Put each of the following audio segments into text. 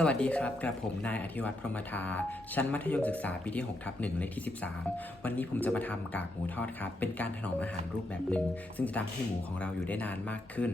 สวัสดีครับ กระผมนายอธิวัตรพรหมทา ชั้นมัธยมศึกษาปีที่6ทับ1เลขที่ 13 วันนี้ผมจะมาทำกากหมูทอดครับ เป็นการถนอมอาหารรูปแบบหนึ่ง ซึ่งจะทำให้หมูของเราอยู่ได้นานมากขึ้น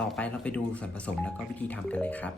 ต่อไปเราไปดูส่วนผสมแล้วก็วิธีทำกันเลยครับ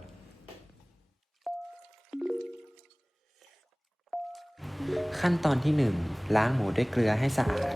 ขั้นตอนที่ 1 ล้างหมูด้วยเกลือให้สะอาด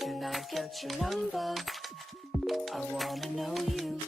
Can I get your number? I wanna know you.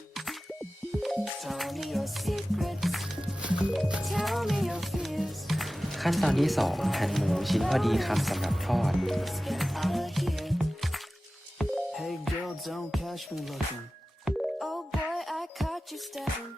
Tell me your secrets. Tell me your fears. ขั้นตอนที่ 2 หั่นหมูชิ้นพอดีคำสำหรับทอด Let's get out of here. Hey, girl, don't catch me looking. Oh boy, I caught you staring.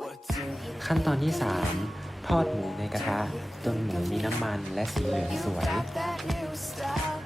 What do you ขั้นตอนที่ 3 ทอดหมูในกระทะจนหมูมีน้ำมันและสีเหลือง You สวย got that new style.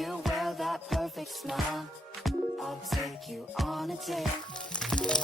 You wear that perfect smile. I'll take you on a date.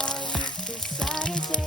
Are you free Saturday?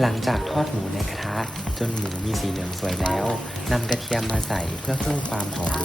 หลังจากทอดหมูในกระทะ จนหมูมีสีเหลืองสวยแล้วนำกระเทียมมาใส่เพื่อเพิ่มความหอม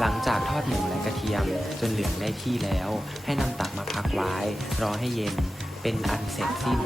หลังจากทอดหมูและกระเทียมจนเหลืองได้ที่แล้ว ให้นำตักมาพักไว้ รอให้เย็นเป็นอันเสร็จสิ้น